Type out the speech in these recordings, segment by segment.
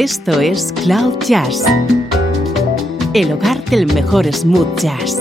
Esto es Cloud Jazz, el hogar del mejor smooth jazz,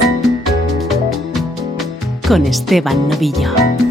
con Esteban Novillo.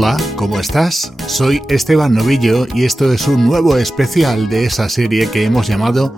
Hola, ¿cómo estás? Soy Esteban Novillo y esto es un nuevo especial de esa serie que hemos llamado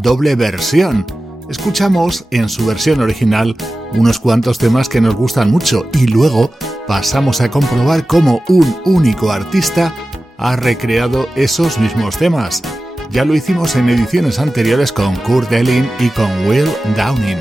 Doble Versión. Escuchamos en su versión original unos cuantos temas que nos gustan mucho y luego pasamos a comprobar cómo un único artista ha recreado esos mismos temas. Ya lo hicimos en ediciones anteriores con Kurt Elling y con Will Downing.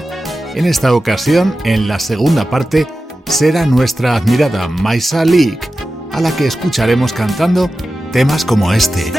En esta ocasión, en la segunda parte, será nuestra admirada Maisa Leak, a la que escucharemos cantando temas como este.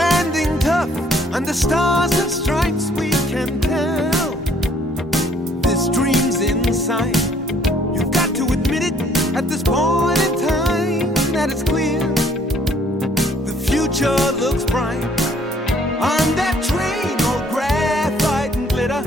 On that train, all graphite and glitter,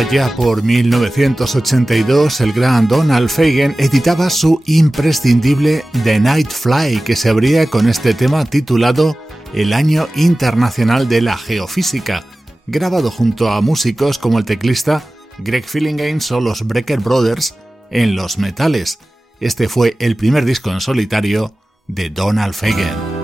Allá por 1982, el gran Donald Fagen editaba su imprescindible The Night Fly, que se abría con este tema titulado El Año Internacional de la Geofísica, grabado junto a músicos como el teclista Greg Fillinganes o los Brecker Brothers en Los Metales. Este fue el primer disco en solitario de Donald Fagen.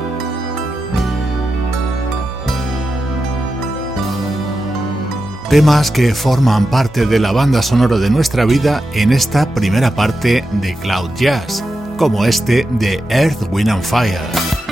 Temas que forman parte de la banda sonora de nuestra vida en esta primera parte de Cloud Jazz, como este de Earth, Wind and Fire.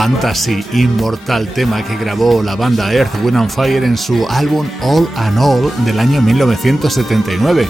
Fantasy inmortal tema que grabó la banda Earth, Wind and Fire en su álbum All and All del año 1979,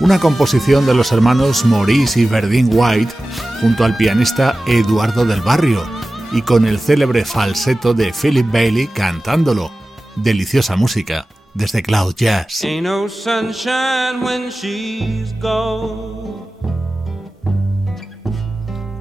una composición de los hermanos Maurice y Verdine White junto al pianista Eduardo del Barrio y con el célebre falseto de Philip Bailey cantándolo. Deliciosa música desde Cloud Jazz. Ain't no sunshine when she's gone.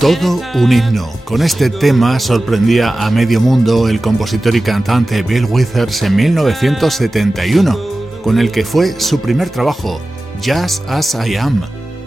Todo un himno. Con este tema sorprendía a medio mundo el compositor y cantante Bill Withers en 1971, con el que fue su primer trabajo, Just As I Am,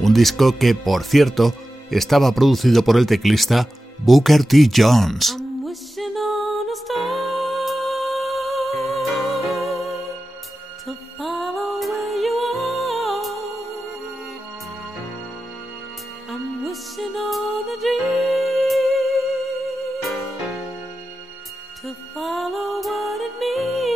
un disco que, por cierto, estaba producido por el teclista Booker T. Jones.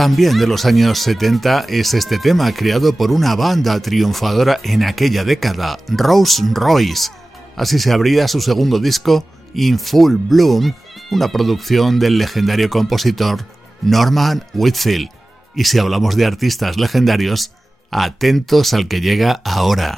También de los años 70 es este tema creado por una banda triunfadora en aquella década, Rose Royce. Así se abría su segundo disco, In Full Bloom, una producción del legendario compositor Norman Whitfield. Y si hablamos de artistas legendarios, atentos al que llega ahora.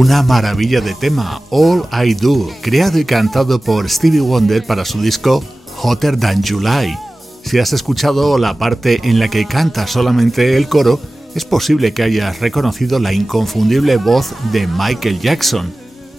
Una maravilla de tema, All I Do, creado y cantado por Stevie Wonder para su disco Hotter Than July. Si has escuchado la parte en la que canta solamente el coro, es posible que hayas reconocido la inconfundible voz de Michael Jackson.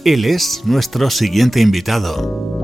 Él es nuestro siguiente invitado.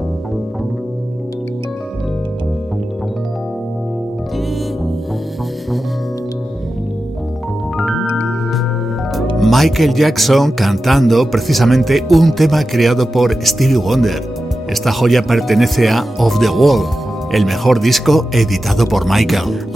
Michael Jackson cantando precisamente un tema creado por Stevie Wonder. Esta joya pertenece a Off the Wall, el mejor disco editado por Michael.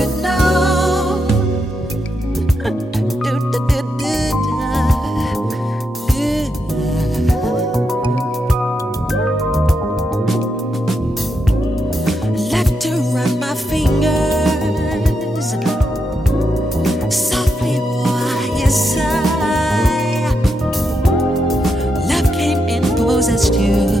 roses too,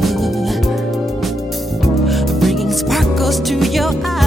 bringing sparkles to your eyes.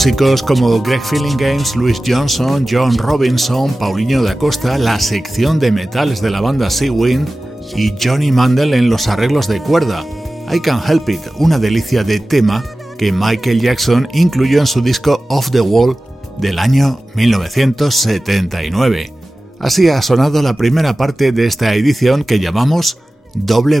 Músicos como Greg Feeling Games, Louis Johnson, John Robinson, Paulinho da Costa, la sección de metales de la banda Sea Wind y Johnny Mandel en los arreglos de cuerda. I Can Help It, una delicia de tema que Michael Jackson incluyó en su disco Off the Wall del año 1979. Así ha sonado la primera parte de esta edición que llamamos doble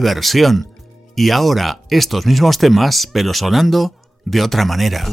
versión. Y ahora estos mismos temas, pero sonando de otra manera.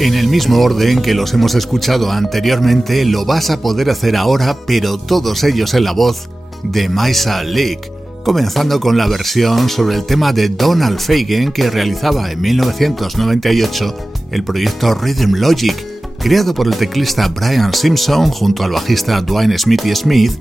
En el mismo orden que los hemos escuchado anteriormente, lo vas a poder hacer ahora, pero todos ellos en la voz de Maisa Lake, comenzando con la versión sobre el tema de Donald Fagen que realizaba en 1998 el proyecto Rhythm Logic, creado por el teclista Brian Simpson junto al bajista Dwayne Smithy Smith,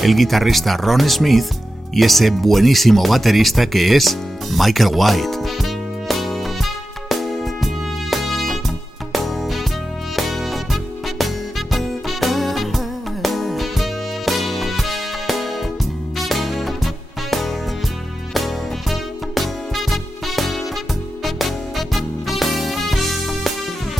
el guitarrista Ron Smith y ese buenísimo baterista que es Michael White.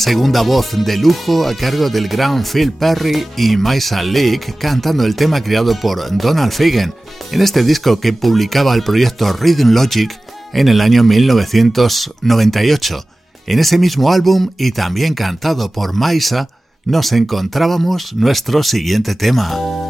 Segunda voz de lujo a cargo del gran Phil Perry y Maisa Leak cantando el tema creado por Donald Fagen en este disco que publicaba el proyecto Rhythm Logic en el año 1998. En ese mismo álbum y también cantado por Maisa nos encontrábamos nuestro siguiente tema.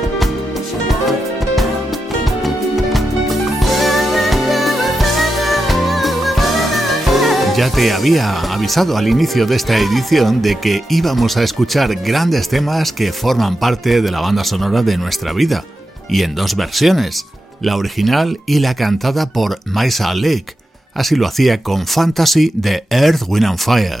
Había avisado al inicio de esta edición de que íbamos a escuchar grandes temas que forman parte de la banda sonora de nuestra vida, y en dos versiones, la original y la cantada por Maisa Lake. Así lo hacía con Fantasy de Earth, Wind and Fire.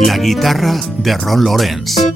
La guitarra de Ron Lawrence.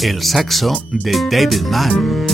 El saxo de David Mann.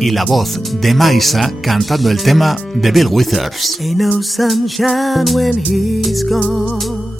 Y la voz de Maisa cantando el tema de Bill Withers. Ain't no sunshine when he's gone.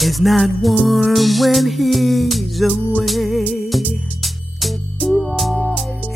It's not warm when he's away.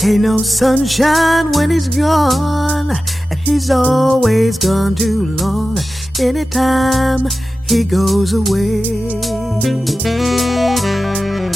Ain't no sunshine when he's gone, and he's always gone too long. Anytime he goes away. I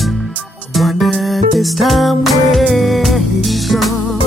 wonder this time where he's gone.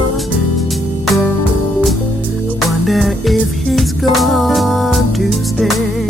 I wonder if he's gone to stay.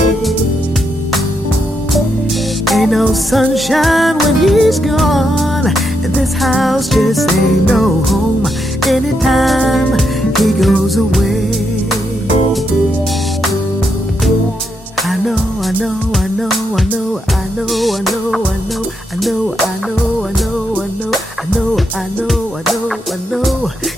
Ain't no sunshine when he's gone, and this house just ain't no home. Anytime he goes away.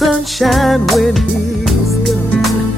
Sunshine when he's gone.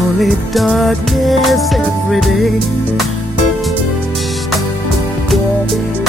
Only darkness every day.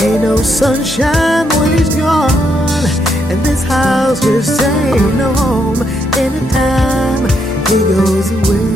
Ain't no sunshine when he's gone. And this house just ain't no home anytime he goes away.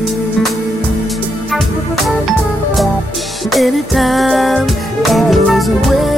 Anytime he goes away.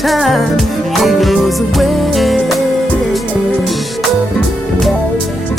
He goes away.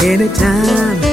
Anytime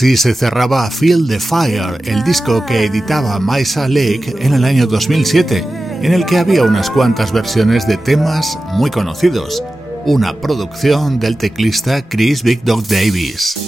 Así se cerraba Feel the Fire, el disco que editaba Maisa Lake en el año 2007, en el que había unas cuantas versiones de temas muy conocidos, una producción del teclista Chris Big Dog Davis.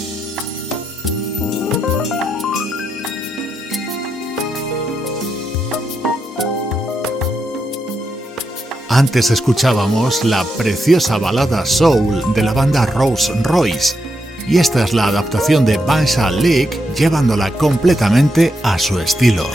Antes escuchábamos la preciosa balada Soul de la banda Rose Royce, y esta es la adaptación de Bansa Lake llevándola completamente a su estilo.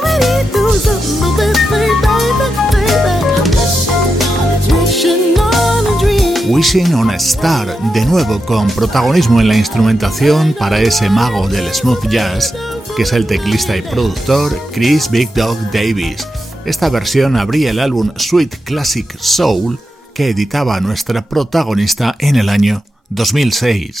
De nuevo con protagonismo en la instrumentación para ese mago del smooth jazz, que es el teclista y productor Chris Big Dog Davis. Esta versión abría el álbum Sweet Classic Soul que editaba nuestra protagonista en el año 2006.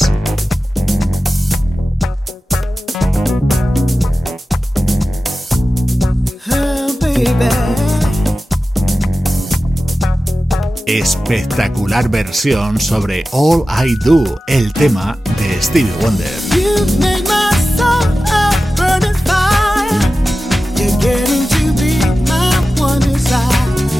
espectacular versión sobre All I Do, el tema de Stevie Wonder.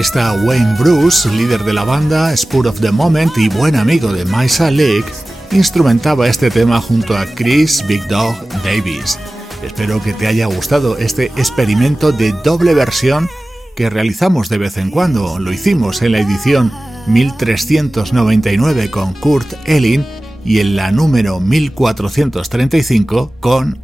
Guitarrista Wayne Bruce, líder de la banda, Spur of the Moment y buen amigo de Maisa Lake, instrumentaba este tema junto a Chris Big Dog Davis. Espero que te haya gustado este experimento de doble versión que realizamos de vez en cuando. Lo hicimos en la edición 1399 con Kurt Elling y en la número 1435 con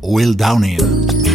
Will Downing.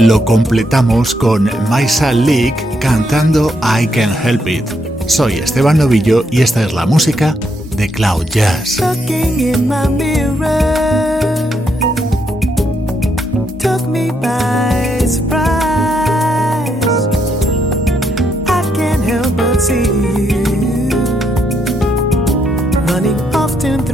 Lo completamos con Maisa Leak cantando I Can Help It. Soy Esteban Novillo y esta es la música de Cloud Jazz.